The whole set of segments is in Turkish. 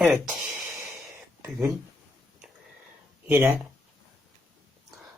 Evet, bugün yine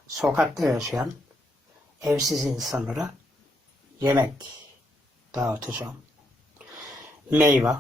sokakta yaşayan evsiz insanlara yemek dağıtacağım. Meyve,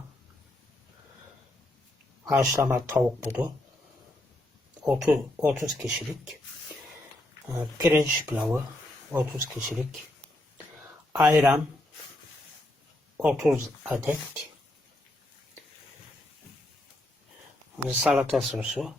haşlama tavuk budu, 30, 30 kişilik, e, pirinç pilavı 30 kişilik, ayran 30 adet, salata sosu,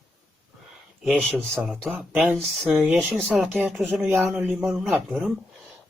yeşil salata. Ben s- yeşil salataya tuzunu, yağını, limonunu atmıyorum.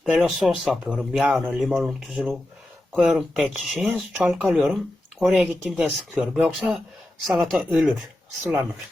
Böyle sos yapıyorum. Yağını, limonunu, tuzunu koyuyorum pet şişeye, çalkalıyorum. Oraya gittiğimde sıkıyorum. Yoksa salata ölür, sulanır.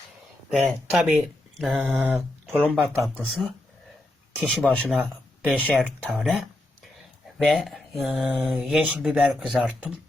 Ve tabi e, tulumba tatlısı kişi başına beşer tane ve e, yeşil biber kızarttım.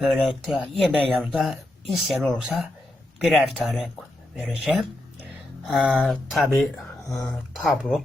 Böyle yemeğin yanında isteyen olursa birer tane vereceğim. Ee, Tabi e, tablot,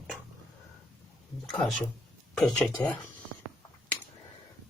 kaşık, peçete.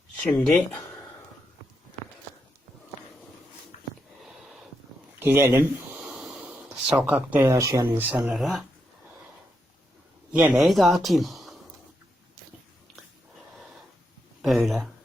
Şimdi gidelim sokakta yaşayan insanlara yemeği dağıtayım. Böyle.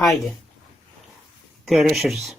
Haydi. Görüşürüz.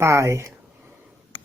Bye.